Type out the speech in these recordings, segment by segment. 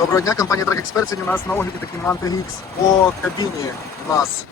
Доброго дня, компанія Track Expert. У нас на огляді Manto X. По кабіні у нас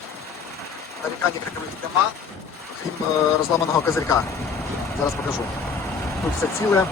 нарікань крикових нема, крім е, розламаного козирка. Зараз покажу. Тут все ціле.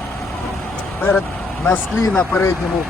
Перед, на склі на передньому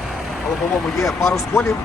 лобовому є пару сколів.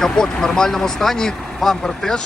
Капот в нормальному стані, бампер теж.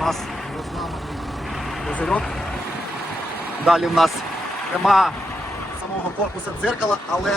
У нас розламаний козирьок. Далі в нас нема самого корпуса дзеркала, але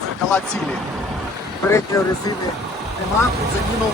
дзеркала цілі. Передньої резини нема, заміну.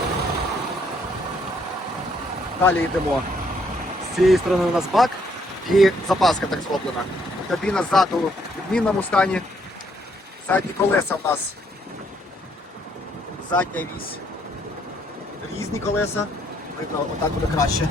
Далі йдемо. З цієї сторони у нас бак і запаска так зроблена. Кабіна ззаду в відмінному стані. Задні колеса у нас. Задня вісь. Різні колеса. Видно, отак буде краще.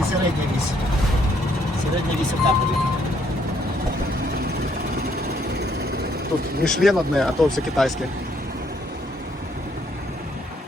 І середня вісь. Середня вісь отак буде. Тут Мішлен одне, а то все китайське.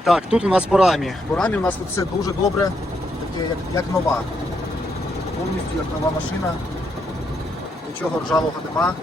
Так, тут у нас по рамі. По рамі у нас тут все дуже добре, таке як, як нова. Повністю як нова машина. Нічого ржавого нема.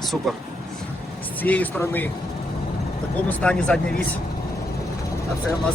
Супер. З цієї сторони в такому стані задня вісь. А це у нас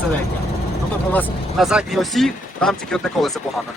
середня. Ну, тобто у нас на задній осі там тільки одне колесо погано.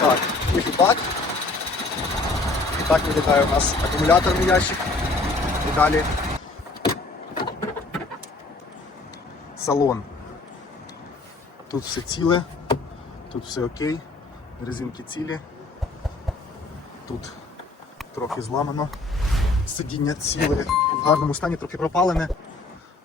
Так, і бак. І так виглядає у нас акумуляторний ящик. І далі салон. Тут все ціле, тут все окей, резинки цілі. Тут трохи зламано. Сидіння ціле в гарному стані, трохи пропалене,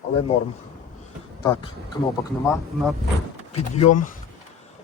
але норм. Так, кнопок нема на підйом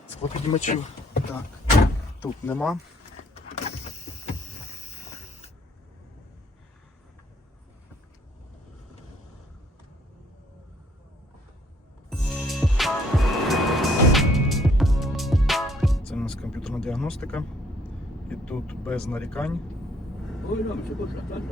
склопіднімачів. Так, тут нема. Це у нас комп'ютерна діагностика. І тут без нарікань.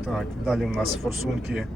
Так, далі у нас форсунки.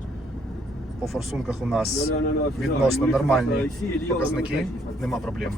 По форсунках у нас відносно нормальні показники, нема проблем.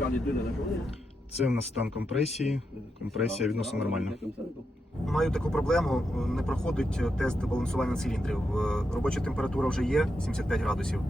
Це у нас стан компресії. Компресія відносно нормальна. Маю таку проблему, не проходить тест балансування циліндрів. Е, Робоча температура вже є 75 градусів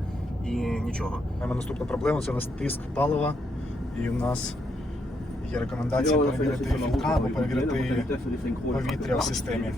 і нічого. Маємо наступну проблему це у нас тиск палива. І у нас є рекомендація перевірити фільтра або перевірити повітря в системі,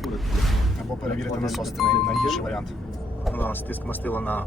або перевірити насос. Це найгірший варіант. У нас тиск мастила на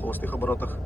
холостих оборотах.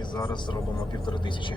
І зараз зробимо півтори тисячі.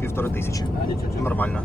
Півтори тисячі. Нормально.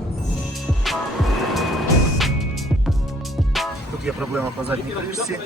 Тут є проблема по задній кришці,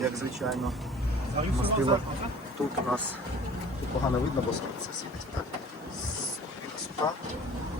як звичайно. Мастило. Тут у нас тут погано видно, бо це світить так.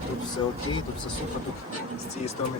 Тут все окей, тут все сухо, тут з цієї сторони.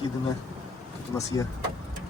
Тільки тут у нас є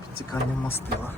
підтікання мастила.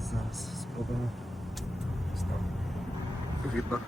Зараз спробуємо. Ось там Видно.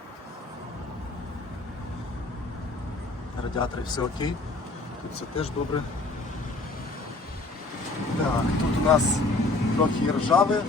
Радіатори все окей. Тут все теж добре. Так, тут у нас трохи ржаве.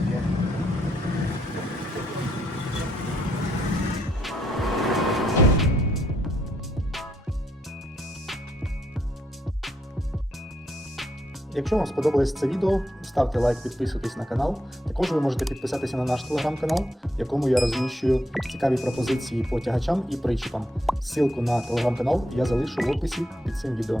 Якщо вам сподобалось це відео, ставте лайк, підписуйтесь на канал. Також ви можете підписатися на наш телеграм-канал, в якому я розміщую цікаві пропозиції по тягачам і причіпам. Ссылку на телеграм-канал я залишу в описі під цим відео.